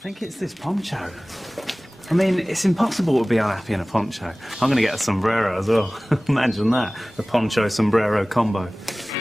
I think it's this poncho. I mean, it's impossible to be unhappy in a poncho. I'm going to get a sombrero as well. Imagine that. The poncho sombrero combo.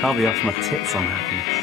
I'll be off my tits on happiness.